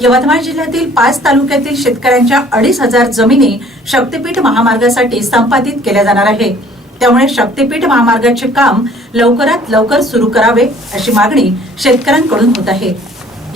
यवतमाळ जिल्ह्यातील पाच तालुक्यातील शेतकऱ्यांच्या अडीच हजार जमिनी शक्तीपीठ महामार्गासाठी संपादित केल्या जाणार आहे. त्यामुळे शक्तीपीठ महामार्गाचे काम लवकरात लवकर सुरू करावे अशी मागणी शेतकऱ्यांकडून होत आहे.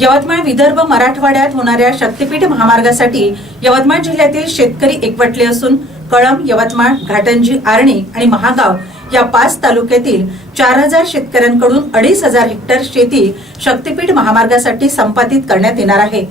यवतमाळ विदर्भ मराठवाड्यात होणाऱ्या शक्तीपीठ महामार्गासाठी यवतमाळ जिल्ह्यातील शेतकरी एकवटले असून कळंब यवतमाळ घाटंजी आर्णी आणि महागाव या पाच तालुक्यातील चार हजार शेतकऱ्यांकडून अडीच हजार हेक्टर शेती शक्तीपीठ महामार्गासाठी संपादित करण्यात येणार आहे.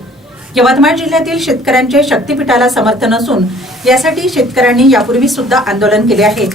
यवतमाळ जिल्ह्यातील शेतकऱ्यांचे शक्तीपीठाला समर्थन असून यासाठी शेतकऱ्यांनी यापूर्वी सुद्धा आंदोलन केले आहे.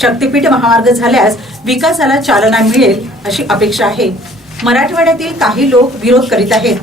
शक्तीपीठ महामार्ग झाल्यास विकासाला चालना मिळेल अशी अपेक्षा आहे. मराठवाड्यातील काही लोक विरोध करीत आहेत.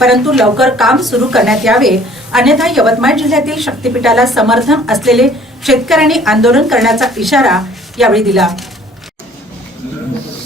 परंतु लवकर काम सुरू करण्यात यावे अन्यथा यवतमाळ जिल्ह्यातील शक्तीपीठाला समर्थन असलेले शेतकऱ्यांनी आंदोलन करण्याचा इशारा यावेळी दिला.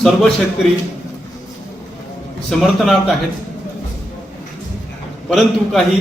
सर्व शेतकरी समर्थनार्थ आहेत. परंतु काही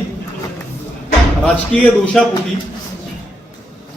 राजकीय दोषापोटी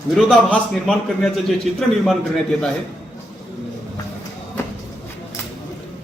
विरोधाभास निर्माण करण्याचं जे चित्र निर्माण करण्यात येत आहे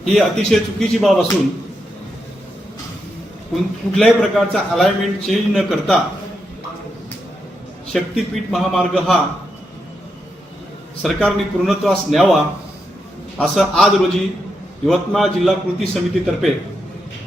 ही अतिशय चुकीची बाब असून कुठल्याही प्रकारचा अलाइनमेंट चेंज न करता शक्तीपीठ महामार्ग हा सरकारने पूर्णत्वास न्यावा असं आज रोजी यवतमाळ जिल्हा कृती समितीतर्फे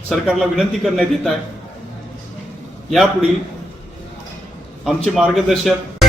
सरकारला विनंती करण्यात येत आहे. यापुढील आमचे मार्गदर्शक